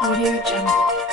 Audio Jungle.